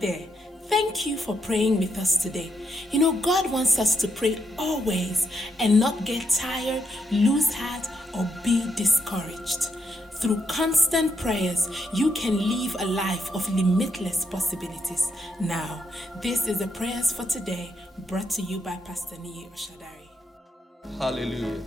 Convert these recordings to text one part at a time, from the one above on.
there. Thank you for praying with us today. You know, God wants us to pray always and not get tired, lose heart, or be discouraged. Through constant prayers, you can live a life of limitless possibilities. Now, this is the prayers for today brought to you by Pastor Niyi Oshadari. Hallelujah.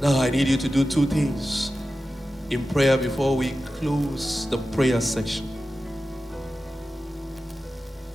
Now I need you to do two things in prayer before we close the prayer section.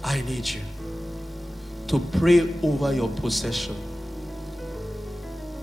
I need you to pray over your possession.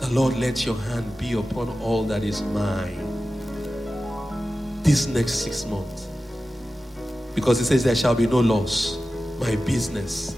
The Lord, let your hand be upon all that is mine this next six months. Because it says there shall be no loss. My business,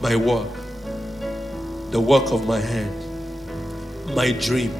my work, the work of my hand, my dream,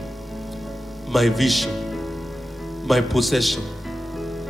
my vision, my possession,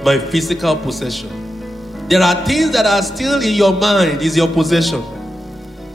my physical possession. There are things that are still in your mind, is your possession.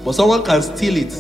But someone can steal it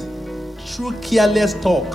through careless talk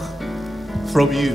from you.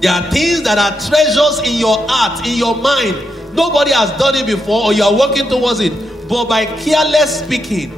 There are things that are treasures in your heart, in your mind. Nobody has done it before, or you are working towards it. But by careless speaking,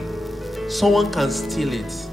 someone can steal it.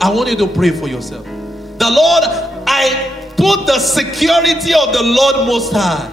I want you to pray for yourself. The Lord, I put the security of the Lord Most High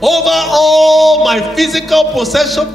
over all my physical possession,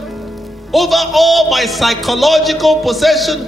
over all my psychological possession,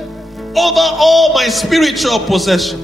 over all my spiritual possession.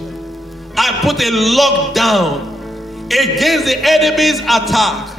I put a lockdown against the enemy's attack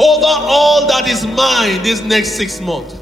over all that is mine this next six months.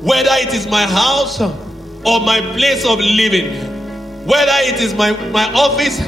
Whether it is my house or my place of living, whether it is my, my office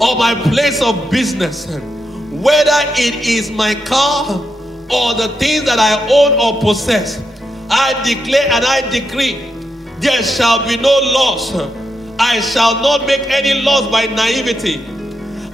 or my place of business, whether it is my car or the things that I own or possess, I declare and I decree there shall be no loss. I shall not make any loss by naivety.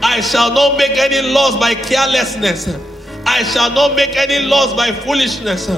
I shall not make any loss by carelessness. I shall not make any loss by foolishness.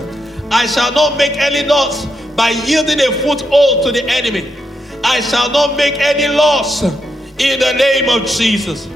I shall not make any loss by yielding a foothold to the enemy. I shall not make any loss in the name of Jesus.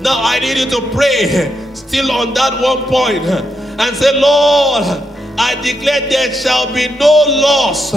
Now I need you to pray still on that one point and say, Lord, I declare there shall be no loss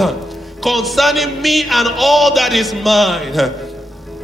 concerning me and all that is mine.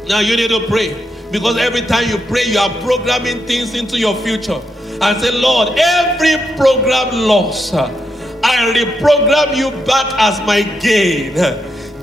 Now you need to pray because every time you pray, you are programming things into your future. And say, Lord, every program loss, I reprogram you back as my gain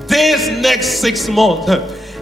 this next six months.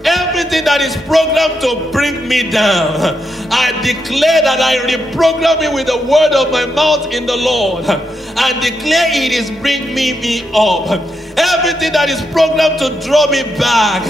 Everything that is programmed to bring me down, I declare that I reprogram it with the word of my mouth in the Lord and declare it is bringing me, me up. Everything that is programmed to draw me back,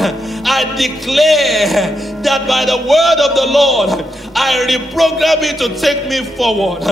I declare that by the word of the Lord, I reprogram it to take me forward.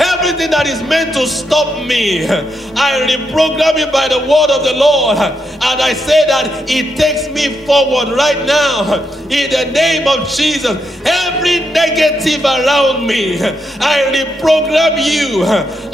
Everything that is meant to stop me, I reprogram it by the word of the Lord. And I say that it takes me forward right now in the name of Jesus. Every negative around me, I reprogram you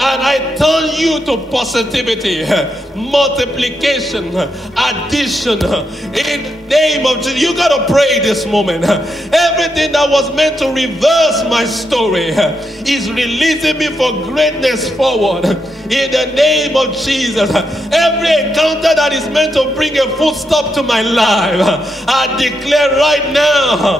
and I turn you to positivity, multiplication, addition. In the name of Jesus, you got to pray this moment. Everything that was meant to reverse my story is releasing me for greatness forward. In the name of Jesus, every encounter that is meant to bring a full stop to my life, I declare right now,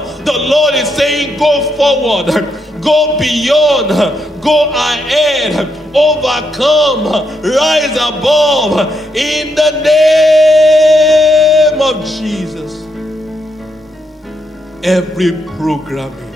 the Lord is saying, Go forward, go beyond, go ahead, overcome, rise above in the name of Jesus. Every programming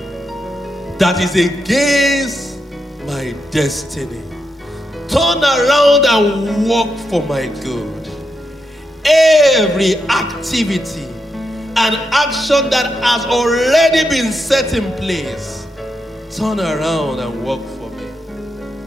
that is against my destiny, turn around and work for my good. Every activity and action that has already been set in place, turn around and work for me.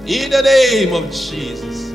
In the name of Jesus.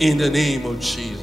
In the name of Jesus.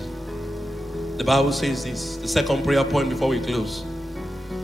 The Bible says this, the second prayer point before we close.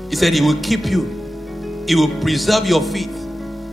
He said, He will keep you, He will preserve your faith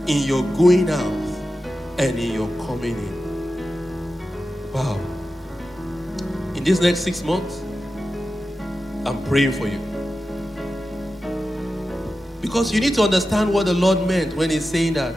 in your going out and in your coming in. Wow. In these next six months, I'm praying for you. Because you need to understand what the Lord meant when He's saying that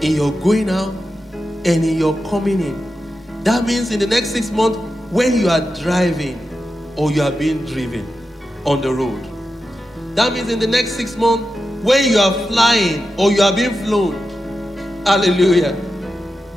in your going out and in your coming in. That means in the next six months, when you are driving or you are being driven on the road. That means in the next six months, when you are flying or you are being flown. Hallelujah.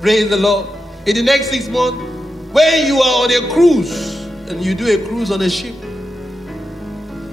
Praise the Lord. In the next six months, when you are on a cruise and you do a cruise on a ship.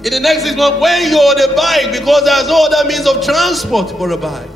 In the next six months, when you're on a bike, because there's no other means of transport but a bike.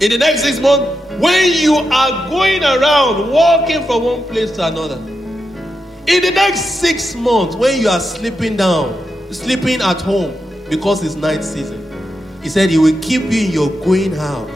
In the next six months, when you are going around walking from one place to another. In the next six months, when you are sleeping down, sleeping at home because it's night season, he said he will keep you in your going out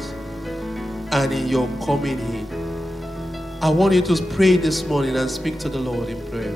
and in your coming in. I want you to pray this morning and speak to the Lord in prayer.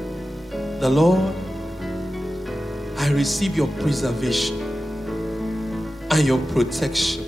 The Lord, I receive your preservation and your protection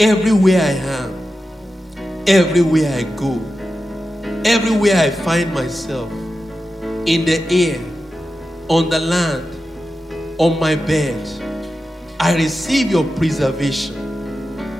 everywhere I am, everywhere I go, everywhere I find myself, in the air, on the land, on my bed. I receive your preservation.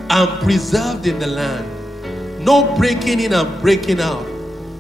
I'm preserved in the land. No breaking in and breaking out.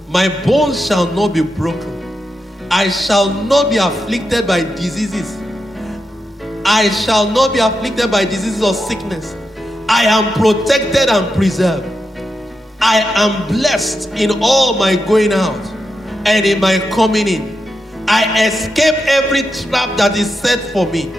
My bones shall not be broken. I shall not be afflicted by diseases. I shall not be afflicted by diseases or sickness. I am protected and preserved. I am blessed in all my going out and in my coming in. I escape every trap that is set for me.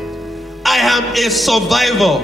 I am a survivor.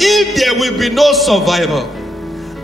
If there will be no survivor,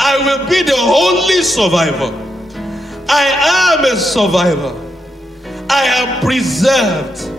I will be the only survivor. I am a survivor. I am preserved.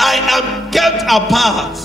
I am kept apart.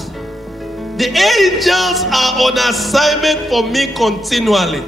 The angels are on assignment for me continually.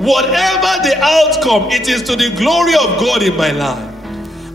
Whatever the outcome, it is to the glory of God in my life.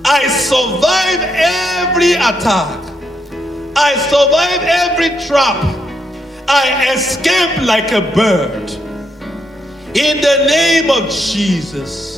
I survive every attack. I survive every trap. I escape like a bird. In the name of Jesus.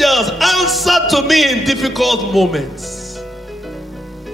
Angels answer to me in difficult moments.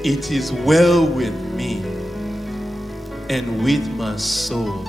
It is well with me and with my soul.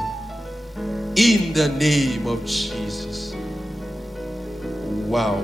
In the name of Jesus. Wow.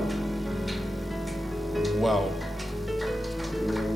Wow.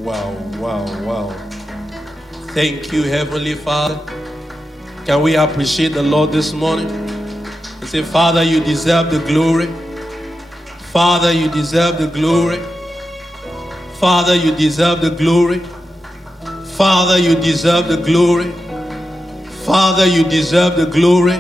Wow, wow, wow. Thank you, Heavenly Father. Can we appreciate the Lord this morning? And say, Father, you deserve the glory. Father, you deserve the glory. Father, you deserve the glory. Father, you deserve the glory. Father, you deserve the glory.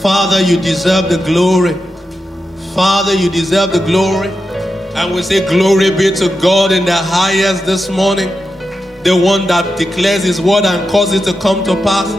Father, you deserve the glory. Father, you deserve the glory. And we say, Glory be to God in the highest this morning. The one that declares his word and causes it to come to pass.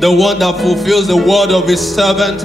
The one that fulfills the word of his servant.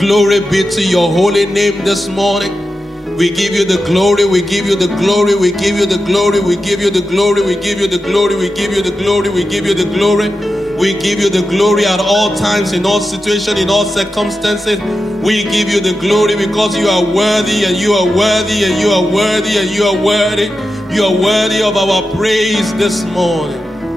Glory be to your holy name this morning. We give you the glory, we give you the glory, we give you the glory, we give you the glory, we give you the glory, we give you the glory, we give you the glory. We give you the glory at all times, in all situations, in all circumstances. We give you the glory because you are worthy and you are worthy and you are worthy and you are worthy. You are worthy of our praise this morning.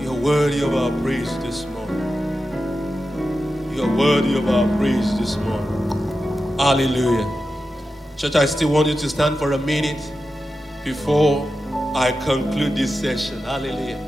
You are worthy of our praise this morning. Worthy of our praise this morning. Hallelujah. Church, I still want you to stand for a minute before I conclude this session. Hallelujah.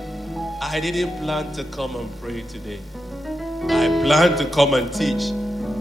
I didn't plan to come and pray today. I plan to come and teach.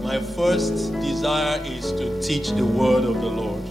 My first desire is to teach the word of the Lord.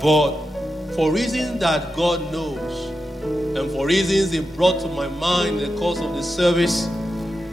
But for reasons that God knows, and for reasons He brought to my mind in the course of the service,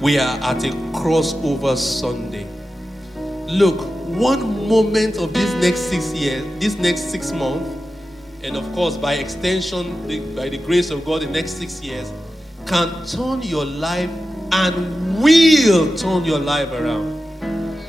we are at a crossover Sunday. Look, one moment of this next six years, this next six months, and of course, by extension, the, by the grace of God, the next six years, can turn your life and will turn your life around.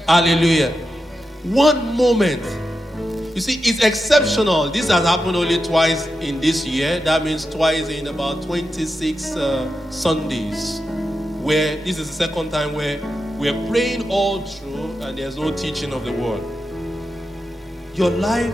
Hallelujah. One moment. You see, it's exceptional. This has happened only twice in this year. That means twice in about 26 uh, Sundays, where this is the second time where we're praying all through and there's no teaching of the word. Your life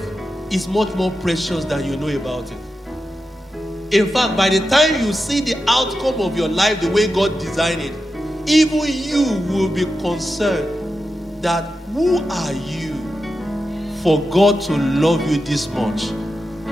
is much more precious than you know about it. In fact, by the time you see the outcome of your life the way God designed it, even you will be concerned that who are you for God to love you this much?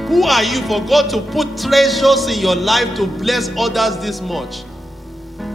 Who are you for God to put treasures in your life to bless others this much?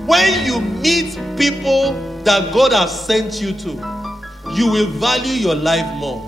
When you meet people that God has sent you to, you will value your life more.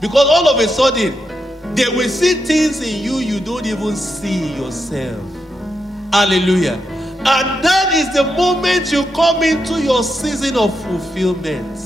Because all of a sudden, they will see things in you you don't even see yourself. Hallelujah. And that is the moment you come into your season of fulfillment.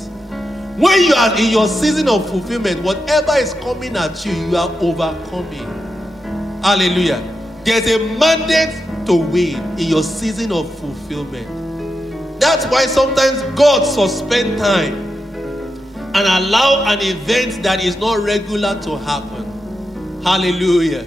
When you are in your season of fulfillment, whatever is coming at you, you are overcoming. Hallelujah. There's a mandate to win in your season of fulfillment. That's why sometimes God suspend time and allow an event that is not regular to happen. Hallelujah.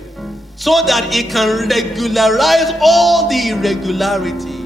So that it can regularize all the irregularity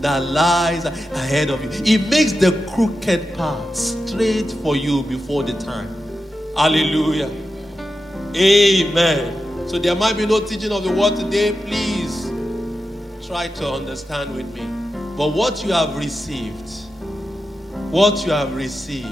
that lies ahead of you. It makes the crooked path straight for you before the time. Hallelujah. Amen. So there might be no teaching of the word today. Please try to understand with me. But what you have received, what you have received,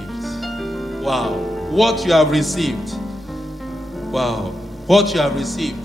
wow, what you have received, wow, what you have received.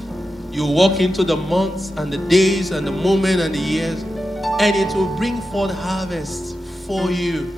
You walk into the months and the days and the moment and the years, and it will bring forth harvest for you.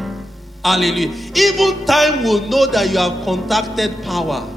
Hallelujah. Even time will know that you have contacted power.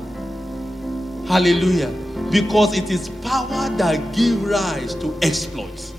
Hallelujah because it is power that gives rise to exploits.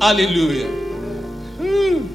Hallelujah. Hmm.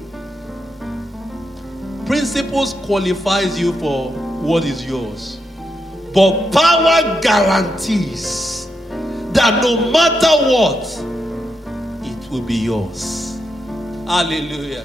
Principles qualifies you for what is yours. But power guarantees that no matter what, it will be yours. Hallelujah.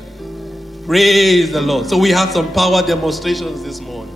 Praise the Lord. So we have some power demonstrations this morning.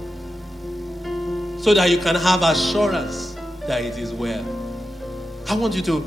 So that you can have assurance that it is well. I want you to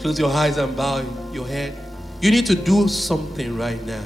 close your eyes and bow your head. You need to do something right now.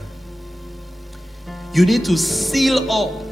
You need to seal up.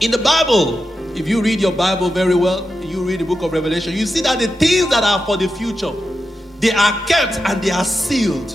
In the Bible, if you read your Bible very well, you read the book of Revelation, you see that the things that are for the future, they are kept and they are sealed.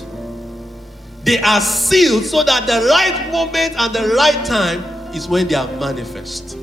They are sealed so that the right moment and the right time is when they are manifest.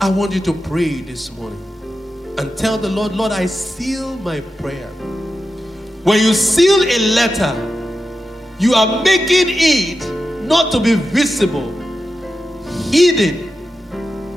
I want you to pray this morning and tell the Lord, Lord, I seal my prayer. When you seal a letter, you are making it not to be visible, hidden,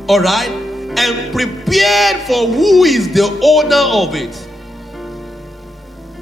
all right, and prepared for who is the owner of it.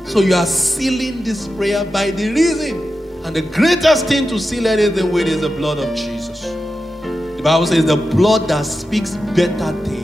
So you are sealing this prayer by the reason. And the greatest thing to seal anything with is the blood of Jesus. The Bible says the blood that speaks better things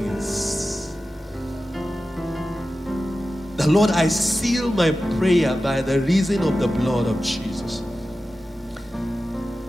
The Lord, I seal my prayer by the reason of the blood of Jesus.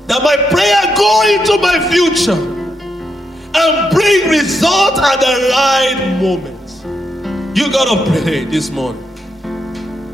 That my prayer go into my future and bring result at the right moment. You gotta pray this morning.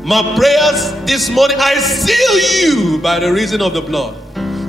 My prayers this morning, I seal you by the reason of the blood.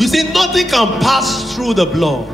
You see, nothing can pass through the blood.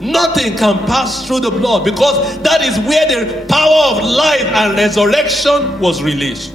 Nothing can pass through the blood because that is where the power of life and resurrection was released.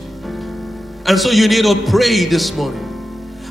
And so you need to pray this morning.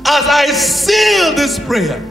As I seal this prayer,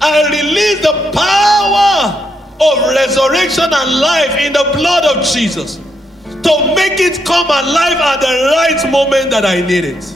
I release the power of resurrection and life in the blood of Jesus to make it come alive at the right moment that I need it.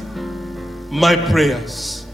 My prayers.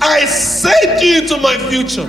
I send you into my future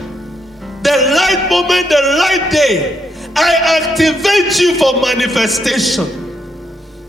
the right moment, the right day, I activate you for manifestation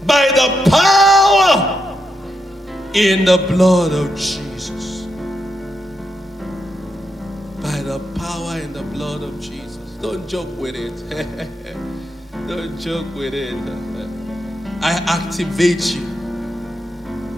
by the power in the blood of Jesus. By the power in the blood of Jesus. Don't joke with it. Don't joke with it. I activate you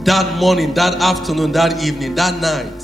that morning, that afternoon, that evening, that night,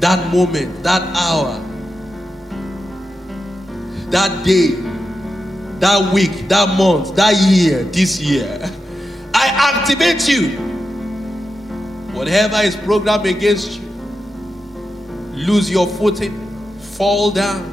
that moment, that hour that day, that week, that month, that year, this year. I activate you. Whatever is programmed against you, lose your footing, fall down,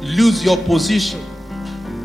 lose your position,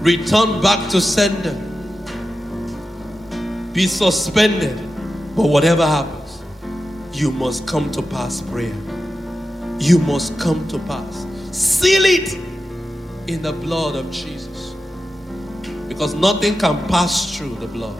return back to sender, be suspended. But whatever happens, you must come to pass prayer. You must come to pass. Seal it in the blood of Jesus. Because nothing can pass through the blood.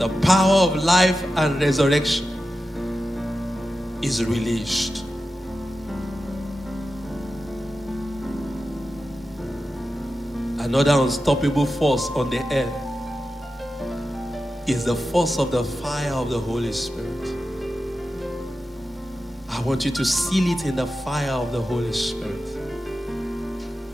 The power of life and resurrection is released. Another unstoppable force on the earth is the force of the fire of the Holy Spirit. I want you to seal it in the fire of the Holy Spirit.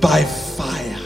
By fire.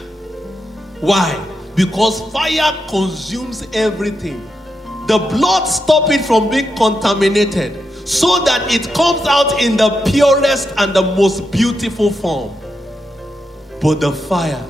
Why? Because fire consumes everything. The blood stop it from being contaminated so that it comes out in the purest and the most beautiful form. But the fire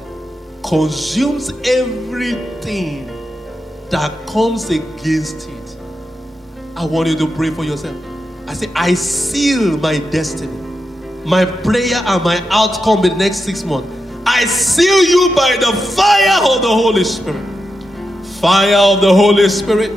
consumes everything that comes against it. I want you to pray for yourself. I say, I seal my destiny, my prayer, and my outcome in the next six months. I seal you by the fire of the Holy Spirit. Fire of the Holy Spirit,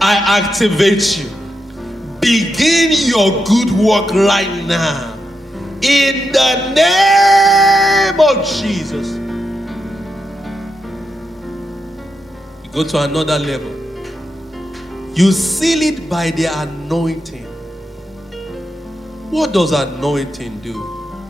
I activate you. Begin your good work right now. In the name of Jesus. You go to another level. You seal it by the anointing. What does anointing do?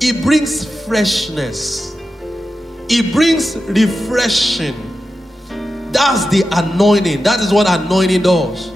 It brings freshness, it brings refreshing. That's the anointing. That is what anointing does.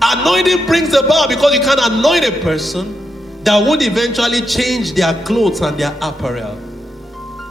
Anointing brings about because you can anoint a person that would eventually change their clothes and their apparel.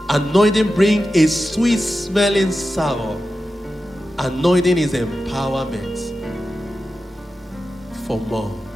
Anointing brings a sweet smelling savor. Anointing is empowerment for more.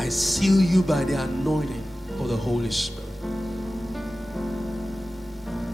I seal you by the anointing of the Holy Spirit.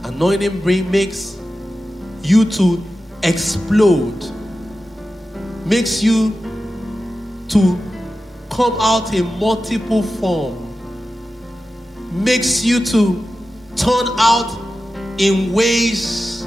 Anointing bring, makes you to explode, makes you to come out in multiple form, makes you to turn out in ways,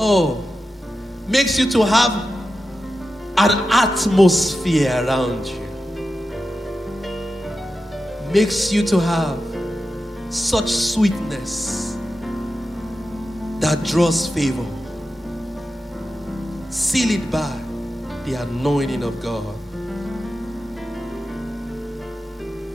oh, makes you to have an atmosphere around you makes you to have such sweetness that draws favor. Seal it by the anointing of God.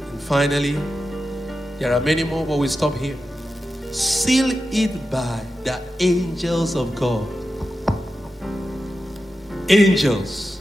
And finally, there are many more, but we stop here. Seal it by the angels of God. Angels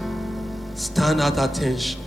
stand at attention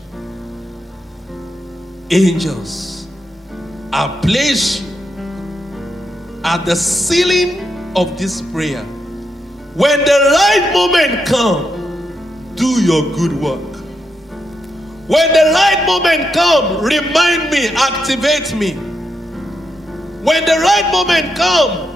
angels are placed at the sealing of this prayer. When the right moment comes, do your good work. When the right moment comes, remind me, activate me. When the right moment comes,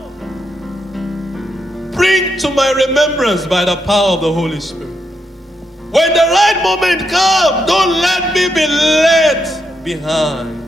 bring to my remembrance by the power of the Holy Spirit. When the right moment comes, don't let me be led behind.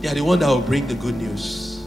They are the one that will bring the good news.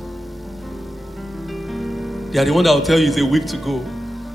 They are the one that will tell you it's a week to go,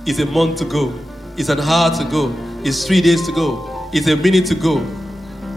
it's a month to go, it's an hour to go, it's three days to go, it's a minute to go.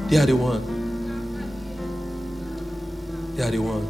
They are the one. They are the one.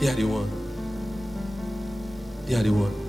They are the one. They are the one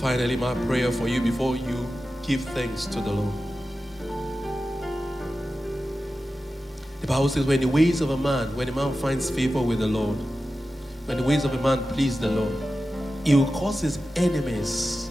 finally, my prayer for you before you give thanks to the Lord. The Bible says, when the ways of a man, when a man finds favor with the Lord, when the ways of a man please the Lord, he will cause his enemies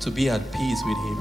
to be at peace with him.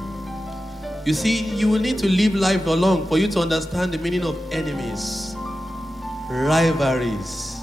You see, you will need to live life along for you to understand the meaning of enemies, rivalries,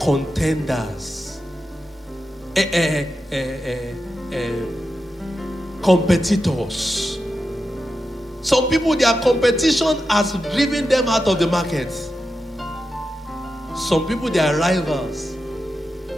contenders. Eh, eh, eh, eh uh, competitors. Some people, their competition has driven them out of the market. Some people, their rivals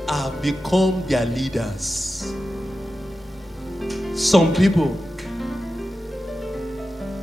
have become their leaders. Some people,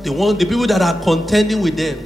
the one, the people that are contending with them,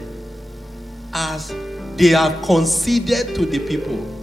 as they are conceded to the people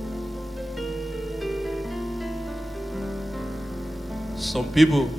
Some people,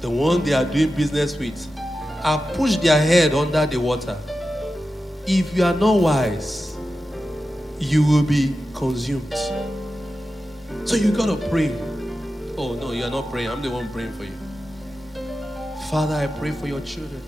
the one they are doing business with, are pushed their head under the water. If you are not wise, you will be consumed. So you gotta pray. Oh no, you are not praying. I'm the one praying for you. Father, I pray for your children.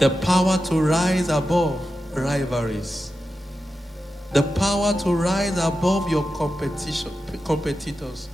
The power to rise above rivalries. The power to rise above your competition, competitors.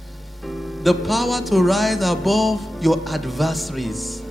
The power to rise above your adversaries.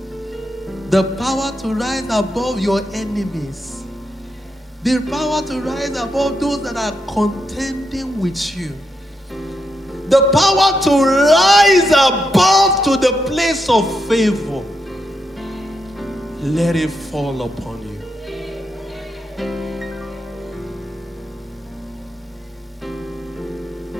The power to rise above your enemies. The power to rise above those that are contending with you the power to rise above to the place of favor. Let it fall upon you.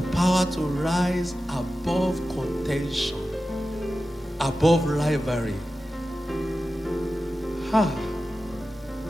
The power to rise above contention, above rivalry. Ha!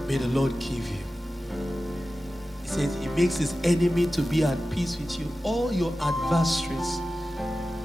May the Lord give you He says he makes his enemy to be at peace with you. All your adversaries,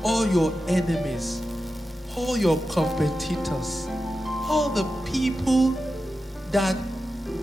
all your enemies, all your competitors, all the people that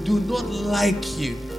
do not like you.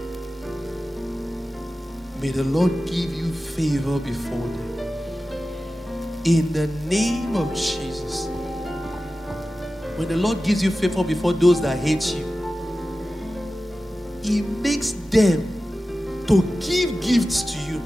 May the Lord give you favor before them. In the name of Jesus. When the Lord gives you favor before those that hate you, He makes them to give gifts to you.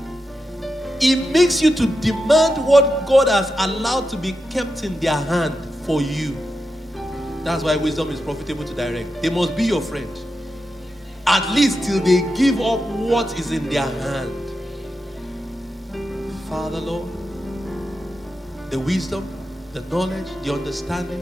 It makes you to demand what God has allowed to be kept in their hand for you. That's why wisdom is profitable to direct. They must be your friend. At least till they give up what is in their hand. Father, Lord, the wisdom, the knowledge, the understanding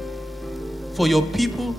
for your people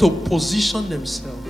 to position themselves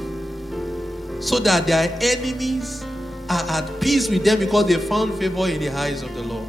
so that their enemies are at peace with them because they found favor in the eyes of the Lord.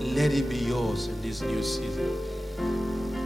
Let it be yours in this new season.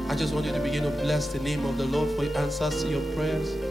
I just want you to begin to bless the name of the Lord for your answers to your prayers.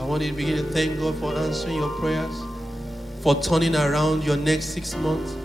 I want you to begin to thank God for answering your prayers, for turning around your next six months,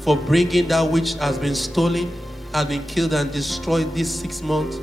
for bringing that which has been stolen, has been killed and destroyed this six months,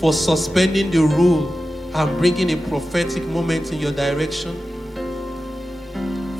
for suspending the rule and bringing a prophetic moment in your direction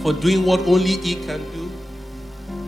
for doing what only He can do.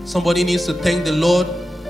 Somebody needs to thank the Lord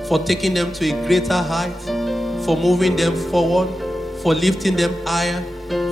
for taking them to a greater height, for moving them forward, for lifting them higher,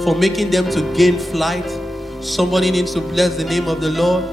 for making them to gain flight. Somebody needs to bless the name of the Lord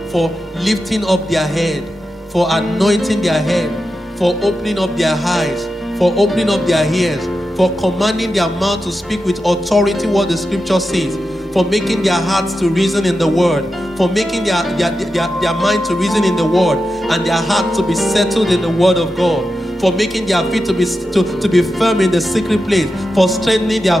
for lifting up their head, for anointing their head, for opening up their eyes, for opening up their ears, for commanding their mouth to speak with authority what the scripture says for making their hearts to reason in the word, for making their, their, their, their mind to reason in the word, and their heart to be settled in the word of God for making their feet to be to, to be firm in the secret place, for strengthening their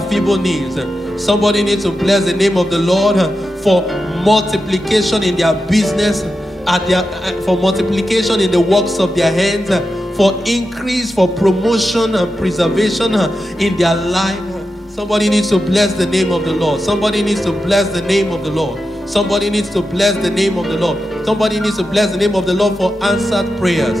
feeble knees. Somebody needs to bless the name of the Lord for multiplication in their business, at their uh, for multiplication in the works of their hands, for increase, for promotion and preservation in their life. Somebody needs to bless the name of the Lord. Somebody needs to bless the name of the Lord. Somebody needs to bless the name of the Lord. Somebody needs to bless the name of the Lord for answered prayers.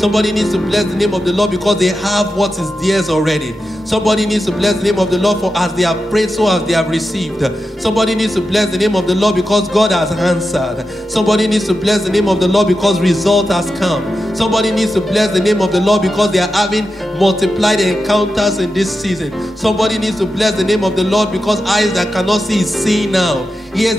Somebody needs to bless the name of the Lord because they have what is theirs already. Somebody needs to bless the name of the Lord for as they have prayed, so as they have received. Somebody needs to bless the name of the Lord because God has answered. Somebody needs to bless the name of the Lord because result has come. Somebody needs to bless the name of the Lord because they are having multiplied encounters in this season. Somebody needs to bless the name of the Lord because eyes that cannot see is seeing now. Ears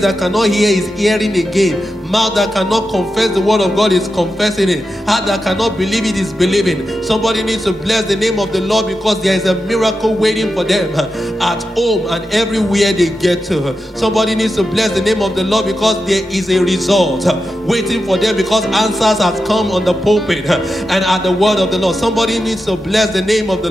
that cannot hear is hearing again. Mouth that cannot confess the word of God is confessing it. Heart that cannot believe it is believing. Somebody needs to bless the name of the Lord because there is a miracle waiting for them at home and everywhere they get to. Somebody needs to bless the name of the Lord because there is a result waiting for them because answers has come on the pulpit and at the word of the Lord. Somebody needs to bless the name of the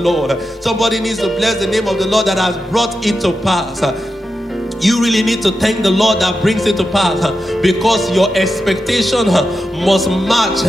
Lord. Somebody needs to bless the name of the Lord that has brought it to pass. You really need to thank the Lord that brings it to pass because your expectation must match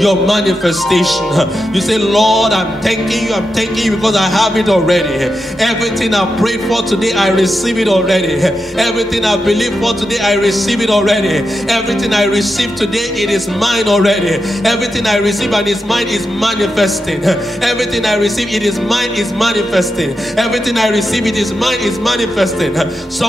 your manifestation. You say, Lord, I'm thanking you, I'm thanking you because I have it already. Everything I prayed for today, I receive it already. Everything I believe for today, I receive it already. Everything I receive today, it is mine already. Everything I receive and is mine is manifesting. Everything I receive, it is mine is manifesting. Everything I receive, it is mine is manifesting.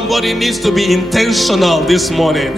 Somebody needs to be intentional this morning.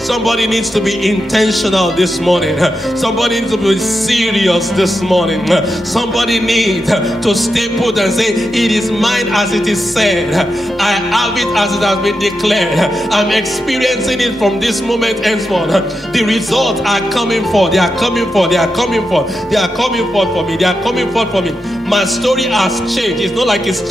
Somebody needs to be intentional this morning. Somebody needs to be serious this morning. Somebody needs to stay put and say, It is mine as it is said. I have it as it has been declared. I'm experiencing it from this moment henceforth. The results are coming forth. They are coming forth. They are coming forth. They are coming forth for me. They are coming forth for me. My story has changed. It's not like it's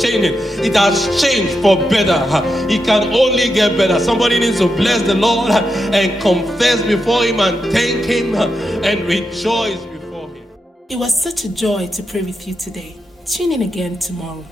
changing, it has changed for better. It can only get better. Somebody needs to bless the Lord and confess before Him and thank Him and rejoice before Him. It was such a joy to pray with you today. Tune in again tomorrow.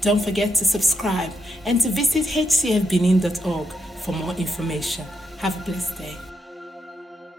Don't forget to subscribe and to visit hcfbenin.org for more information. Have a blessed day.